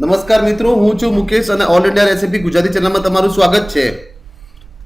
નમસ્કાર મિત્રો, હું છું મુકેશ અને ઓલ ઇન્ડિયા રેસીપી ગુજરાતી ચેનલમાં તમારું સ્વાગત છે.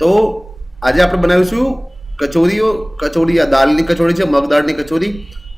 તો આજે આપણે બનાવીશું કચોરીઓ, કચોરી આ દાળની કચોરી છે, મગ દાળની કચોરી.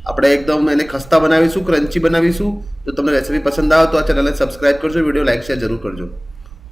આપણે એકદમ એને ખસ્તા બનાવીશું, ક્રન્ચી બનાવીશું. તો તમને રેસીપી પસંદ આવે તો આ ચેનલને સબસ્ક્રાઇબ કરજો વીડિયો લાઈક શેર જરૂર કરજો.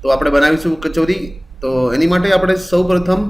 તો આપણે બનાવીશું કચોરી. તો એની માટે આપણે સૌ પ્રથમ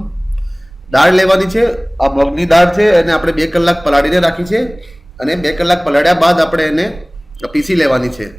દાળ લેવાની છે. આ મગની દાળ છે, એને આપણે બે કલાક પલાળીને રાખી છે. અને બે કલાક પલાળ્યા બાદ આપણે એને પીસી લેવાની છે.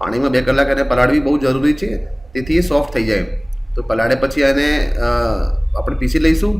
પાણીમાં બે કલાક એને પલાળવી બહુ જરૂરી છે. તેથી એ સોફ્ટ થઈ જાય તો પલાળે પછી એને આપણે પીસી લઈશું.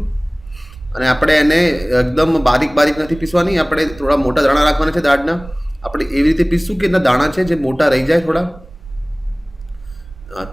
અને આપણે એને એકદમ બારીક બારીક નથી પીસવાની. આપણે થોડા મોટા દાણા રાખવાના છે દાળના આપણે એવી રીતે પીસશું કે એના દાણા છે, જે મોટા રહી જાય થોડા.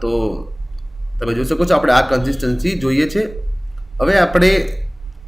તો તમે જોઈ શકો છો, આપણે આ કન્સિસ્ટન્સી જોઈએ છે. હવે આપણે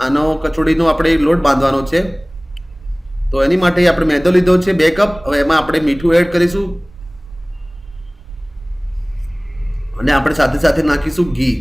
આનો કચોડીનો આપણે લોટ બાંધવાનો છે. તો એની માટે આપણે મેદો લીધો છે, બે કપ. હવે એમાં આપણે મીઠું એડ કરીશું. અને આપણે સાથે સાથે નાખીશું ઘી.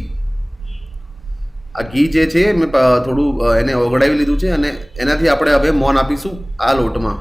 આ ઘી જે છે, મેં થોડું એને ઓગળાવી લીધું છે અને એનાથી આપણે હવે મોન આપીશું આ લોટમાં.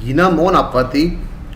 ઘીના મોન આપવાથી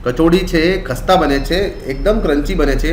કચોડી છે, ખસ્તા બને છે, એકદમ ક્રન્ચી બને છે.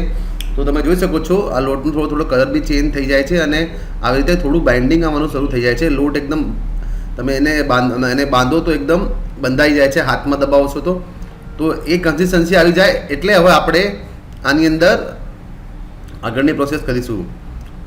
તો તમે જોઈ શકો છો, આ લોટનું થોડો થોડો કલર બી ચેન્જ થઈ જાય છે અને આવી રીતે થોડું બાઇન્ડિંગ આવવાનું શરૂ થઈ જાય છે. લોટ એકદમ તમે એને બાંધ એને બાંધો તો એકદમ બંધાઈ જાય છે, હાથમાં દબાવો છો તો. તો એ કન્સિસ્ટન્સી આવી જાય એટલે હવે આપણે આની અંદર આગળની પ્રોસેસ કરીશું.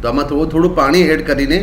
તો આમાં થોડું થોડું પાણી એડ કરીને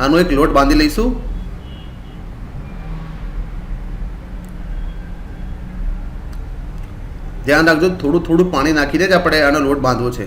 આનો એક લોટ બાંધી લઈશું. ધ્યાન રાખજો, થોડું થોડું પાણી નાખીને જ આપણે આનો લોટ બાંધવો છે.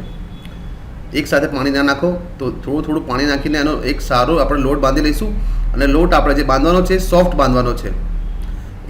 એક સાથે પાણી ના નાખો, તો થોડું થોડું પાણી નાખીને એનો એક સારો આપણે લોટ બાંધી લઈશું. અને લોટ આપણે જે બાંધવાનો છે, સોફ્ટ બાંધવાનો છે.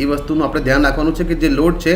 એ વસ્તુનું આપણે ધ્યાન રાખવાનું છે કે જે લોટ છે,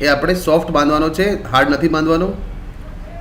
એ આપણે સોફ્ટ બાંધવાનો છે, હાર્ડ નથી બાંધવાનો.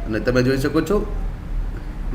અને તમે જોઈ શકો છો,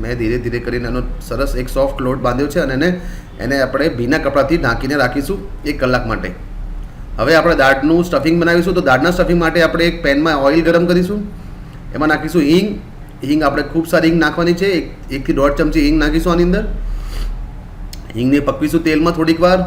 મેં ધીરે ધીરે કરીને એનો સરસ એક સોફ્ટ લોટ બાંધ્યો છે અને એને એને આપણે ભીના કપડાથી ઢાંકીને રાખીશું એક કલાક માટે. હવે આપણે દાળનું સ્ટફિંગ બનાવીશું, તો દાળના સ્ટફિંગ માટે આપણે એક પેનમાં ઓઇલ ગરમ કરીશું. એમાં નાખીશું હિંગ હિંગ આપણે ખૂબ સારી હિંગ નાખવાની છે. એક એકથી દોઢ ચમચી હિંગ નાખીશું આની અંદર. હિંગને પકવીશું તેલમાં થોડીક વાર.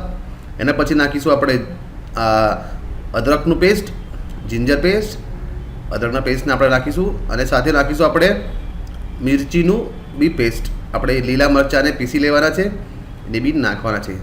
એના પછી નાખીશું આપણે અદરકનું પેસ્ટ, જિંજર પેસ્ટ. અદરકના પેસ્ટને આપણે નાખીશું અને સાથે નાખીશું આપણે મિરચીનું બી પેસ્ટ. આપણે લીલા મરચાંને પીસી લેવાના છે એને બી નાખવાના છે.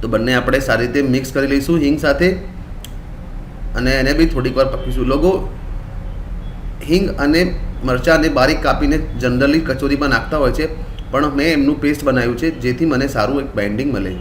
તો બંને આપણે સારી રીતે મિક્સ કરી લઈશું હિંગ સાથે. અને એને બી થોડીક વાર પકવીશું. લોકો હિંગ અને મરચાંને બારીક કાપીને જનરલી કચોરીમાં નાખતા હોય છે. પણ મેં એમનું પેસ્ટ બનાવ્યું છે, જેથી મને સારું એક બાઇન્ડિંગ મળે.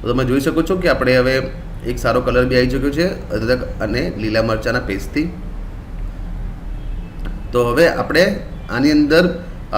તો તમે જોઈ શકો છો કે આપણે હવે એક સારો કલર બી આવી ચૂક્યો છે, અદરક અને લીલા મરચાંના પેસ્ટથી તો હવે આપણે આની અંદર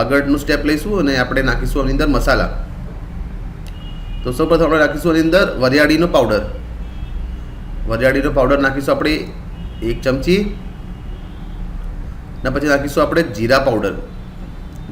આગળનું સ્ટેપ લઈશું અને આપણે નાખીશું આની અંદર મસાલા. તો સૌપ્રથમ આપણે નાખીશું આની અંદર વરિયાળીનો પાવડર વરિયાળીનો પાવડર નાખીશું આપણે એક ચમચી. ને, પછી નાખીશું આપણે જીરા પાવડર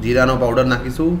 જીરાનો પાવડર નાખીશું.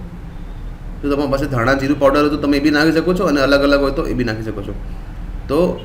જો તમારી પાસે ધાણા જીરું પાવડર હોય તો તમે એ બી નાખી શકો છો અને અલગ અલગ હોય તો એ બી નાખી શકો છો. તો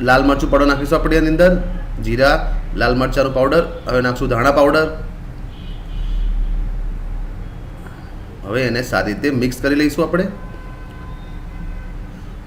લાલ મરચું પાવડર નાખીશું આપણે એની અંદર. જીરા, લાલ મરચાંનો પાવડર હવે નાખશું ધાણા પાવડર હવે એને સારી રીતે મિક્સ કરી લઈશું આપણે.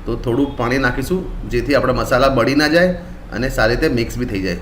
તો થોડું પાણી નાખીશું જેથી આપણા મસાલા બળી ના જાય અને સારી રીતે મિક્સ બી થઈ જાય.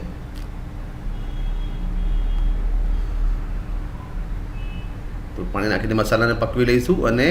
પાણી નાખીને મસાલાને પકવી લઈશું અને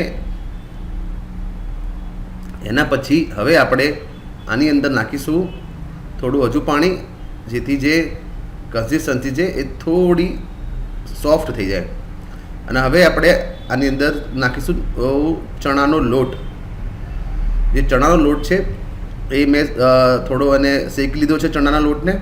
એના પછી હવે આપણે આની અંદર નાખીશું થોડું હજુ પાણી, જેથી જે કન્સિસ્ટન્સી છે એ થોડી સોફ્ટ થઈ જાય. અને હવે આપણે આની અંદર નાખીશું ચણાનો લોટ. જે ચણાનો લોટ છે, એ મેં થોડો અને શેકી લીધો છે ચણાના લોટને.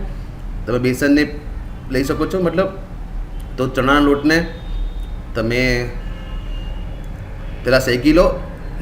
તમે બેસનને લઈ શકો છો, મતલબ. તો ચણાના લોટને તમે પહેલાં શેકી લો,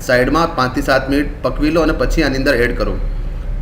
સાઈડમાં પાંચથી સાત મિનિટ પકવી લો અને પછી આની અંદર એડ કરો.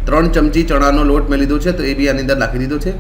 ત્રણ ચમચી ચણાનો લોટ મેં લીધો છે, તો એ બી આની અંદર નાખી દીધો છે.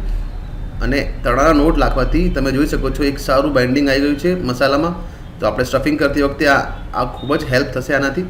અને ચણાનો લોટ નાખવાથી તમે જોઈ શકો છો, એક સારું બાઇન્ડિંગ આવી ગયું છે મસાલામાં. તો આપણે સ્ટફિંગ કરતી વખતે આ આ ખૂબ જ હેલ્પ થશે આનાથી.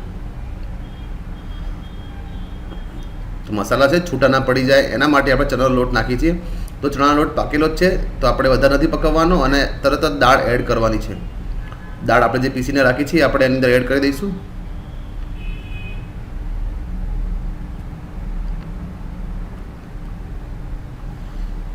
તો મસાલા છે, છૂટા ના પડી જાય, એના માટે આપણે ચણાનો લોટ નાખીએ છીએ. તો ચણાનો લોટ પાકેલો જ છે, તો આપણે વધારે નથી પકવવાનો અને તરત જ દાળ એડ કરવાની છે. દાળ આપણે જે પીસીને રાખી છે આપણે એની અંદર એડ કરી દઈશું.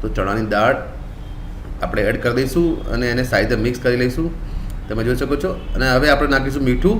તો ચણાની દાળ આપણે એડ કરી દઈશું અને એને સાઈઝે મિક્સ કરી લઈશું. તમે જોઈ શકો છો. અને હવે આપણે નાખીશું મીઠું.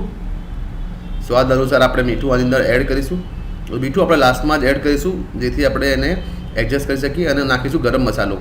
સ્વાદ અનુસાર આપણે મીઠું આની અંદર એડ કરીશું. તો મીઠું આપણે લાસ્ટમાં જ એડ કરીશું, જેથી આપણે એને એડજસ્ટ કરી શકીએ અને નાખીશું ગરમ મસાલો.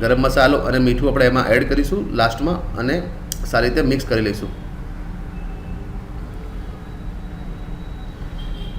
ગરમ મસાલો અને મીઠું આપણે એમાં એડ કરીશું લાસ્ટમાં અને સારી રીતે મિક્સ કરી લઈશું.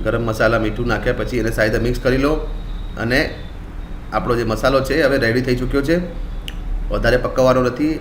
ગરમ મસાલા મીઠું નાખ્યા પછી એને સાઈડે મિક્સ કરી લો અને આપણો જે મસાલો છે હવે રેડી થઈ ચૂક્યો છે. વધારે પકવવાનો નથી.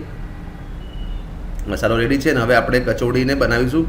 મસાલો રેડી છે ને હવે આપણે કચોડીને બનાવીશું.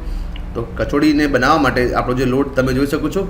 તો કચોડીને બનાવવા માટે આપણો જે લોટ તમે જોઈ શકો છો,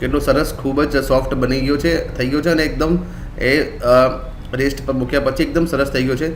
કેટલો સરસ ખૂબ જ સોફ્ટ બની ગયો છે, થઈ ગયો છે અને એકદમ એ રેસ્ટ પર મૂક્યા પછી એકદમ સરસ થઈ ગયો છે.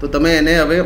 તો તમે એને હવે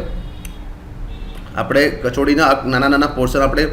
આપણે કચોડીના નાના નાના પોર્શન આપણે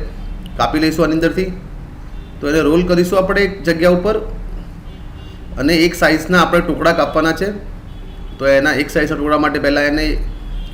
કાપી લઈશું આની અંદરથી. તો એને રોલ કરીશું આપણે એક જગ્યા ઉપર. અને એક સાઇઝના આપણે ટુકડા કાપવાના છે. તો એના એક સાઇઝના ટુકડા માટે પહેલાં એને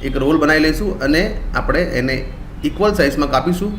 એક રોલ બનાવી લઈશું અને આપણે એને ઇક્વલ સાઇઝમાં કાપીશું.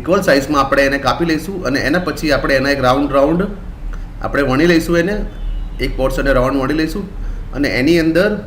ઇક્વલ સાઇઝમાં આપણે એને કાપી લઈશું અને એના પછી આપણે એના એક રાઉન્ડ રાઉન્ડ આપણે વણી લઈશું એને. એક પોર્શને રાઉન્ડ મોડી લઈશું અને એની અંદર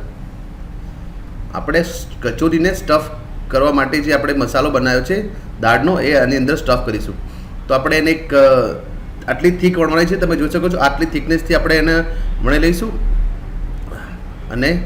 આપણે કચોરીને સ્ટફ કરવા માટે જે આપણે મસાલો બનાવ્યો છે, દાળનો, એ આની અંદર સ્ટફ કરીશું. તો આપણે એને એક આટલી થીક વણવાની છે, તમે જોઈ શકો છો, આટલી થિકનેસથી આપણે એને વણી લઈશું. અને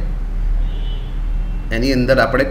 એની અંદર આપણે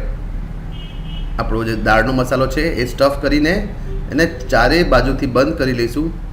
આપણો જે દાળનો મસાલો છે, એ સ્ટફ કરીને એને ચારે બાજુથી બંધ કરી લઈશું.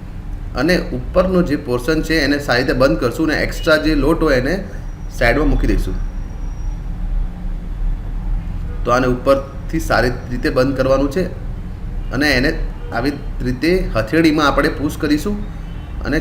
અને ઉપરનો જે પોર્શન છે એને સારી રીતે બંધ કરશું અને એક્સ્ટ્રા જે લોટ હોય એને સાઈડમાં મૂકી દઈશું. તો આને ઉપરથી સારી રીતે બંધ કરવાનું છે અને એને આવી રીતે હથેળીમાં આપણે પુશ કરીશું અને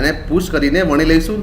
એને પુશ કરીને વણી લઈશું.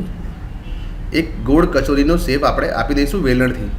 એક ગોળ કચોરીનો શેપ આપણે આપી દઈશું વેલણથી.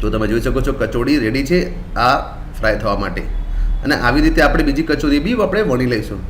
તો તમે જોઈ શકો છો કચોડી રેડી છે આ ફ્રાય થવા માટે. અને આવી રીતે આપણે બીજી કચોરી બી આપણે વણી લઈશું.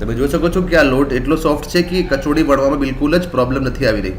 તમે જોઈ શકો છો કે આ લોટ એટલો સોફ્ટ છે કે કચોડી વણવામાં બિલકુલ જ પ્રોબ્લેમ નથી આવી રહી.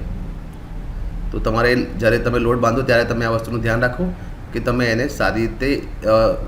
તો તમારે જ્યારે તમે લોટ બાંધો ત્યારે તમે આ વસ્તુનું ધ્યાન રાખો કે તમે એને સારી રીતે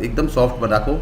એકદમ સોફ્ટ રાખો.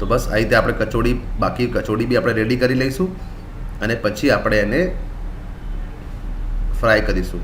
તો બસ આ રીતે આપણે કચોડી, બાકી કચોડી બી આપણે રેડી કરી લઈશું અને પછી આપણે એને ફ્રાય કરીશું.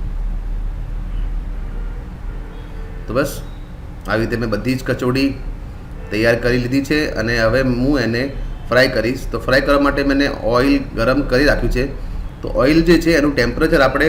તો બસ આવી રીતે મેં બધી જ કચોડી તૈયાર કરી લીધી છે અને હવે હું એને ફ્રાય કરીશ. તો ફ્રાય કરવા માટે મેં ઓઇલ ગરમ કરી રાખ્યું છે. તો ઓઇલ જે છે એનું ટેમ્પરેચર આપણે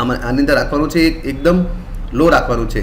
આમાં, આની અંદર રાખવાનું છે એકદમ લો રાખવાનું છે.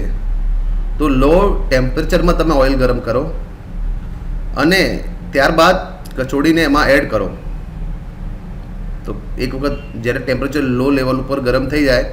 તો લો ટેમ્પરેચરમાં તમે ઓઇલ ગરમ કરો. અને ત્યારબાદ કચોડીને એમાં એડ કરો. તો એક વખત જ્યારે ટેમ્પરેચર લો લેવલ ઉપર ગરમ થઈ જાય,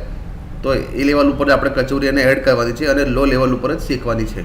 તો એ લેવલ ઉપર આપણે કચોરી એને એડ કરવાની છે અને લો લેવલ ઉપર જ શેકવાની છે.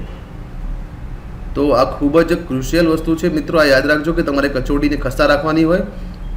તો આ ખૂબ જ ક્રુશિયલ વસ્તુ છે. મિત્રો, આ યાદ રાખજો કે તમારે કચોડીને ખસ્તા રાખવાની હોય,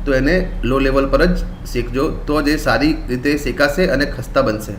તો એને લો લેવલ પર જ શેકજો. તો જ એ સારી રીતે શેકાશે અને ખસ્તા બનશે.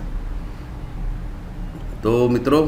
તો મિત્રો,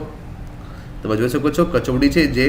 તમે જોઈ શકો છો કચોડી છે જે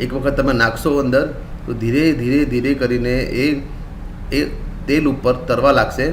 એક વખત તમે નાખશો અંદર, તો ધીરે ધીરે ધીરે કરીને એ એ તેલ ઉપર તરવા લાગશે.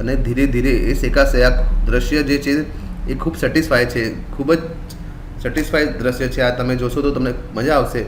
અને ધીરે ધીરે એ શેકાશે. આ દ્રશ્ય જે છે, એ ખૂબ સેટિસ્ફાય છે. ખૂબ જ સેટિસ્ફાય દ્રશ્ય છે. આ તમે જોશો તો તમને મજા આવશે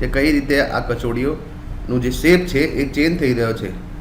કે કઈ રીતે આ કચોડીઓનું જે શેપ છે, એ ચેન્જ થઈ રહ્યો છે.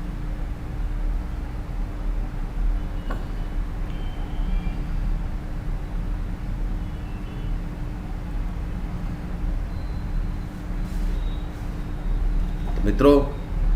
મિત્રો,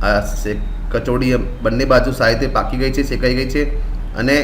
આ શેક કચોડી બંને બાજુ રીતે પાકી ગઈ છે, શેકાઈ ગઈ છે અને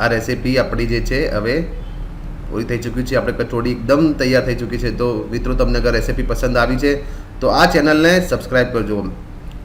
આ રેસીપી આપણી જે છે હવે પૂરી થઈ ચૂકી છે. આપણે કચોડી એકદમ તૈયાર થઈ ચૂકી છે. તો મિત્રો, તમને અગર રેસીપી પસંદ આવી છે, તો આ ચેનલને સબસ્ક્રાઈબ કરજો.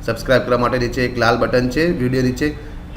સબસ્ક્રાઈબ કરવા માટે નીચે એક લાલ બટન છે, વીડિયો નીચે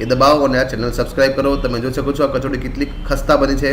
એ દબાવો અને આ ચેનલ સબસ્ક્રાઈબ કરો. તમે જોઈ શકો છો આ કચોડી કેટલી ખસ્તા બની છે.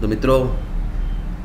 તો મિત્રો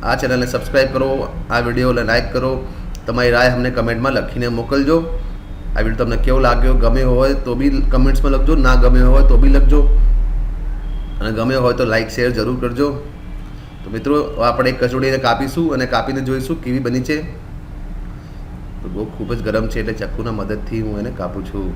આ ચેનલને સબસ્ક્રાઈબ કરો, આ વિડીયોને લાઇક કરો. તમારી રાય અમને કમેન્ટમાં લખીને મોકલજો. આ વીડિયો તમને કેવો લાગ્યો, ગમે હોય તો બી કમેન્ટ્સમાં લખજો, ના ગમે હોય તો બી લખજો. અને ગમે હોય તો લાઇક, શેર જરૂર કરજો. તો મિત્રો આપણે કચોડીને કાપીશું અને કાપીને જોઈશું કેવી બની છે. તો બહુ ખૂબ જ ગરમ છે એટલે ચક્કુના મદદથી હું એને કાપું છું.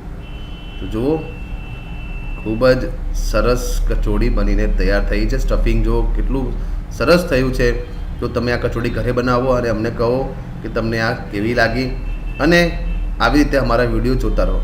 તો જુઓ, ખૂબ જ સરસ કચોડી બનીને તૈયાર થઈ છે. સ્ટફિંગ જો કેટલું સરસ થયું છે. તો તમે આ કચોડી ઘરે બનાવો અને અમને કહો કે તમને આ કેવી લાગી. અને આવી રીતે અમારા વીડિયો જોતા રહો.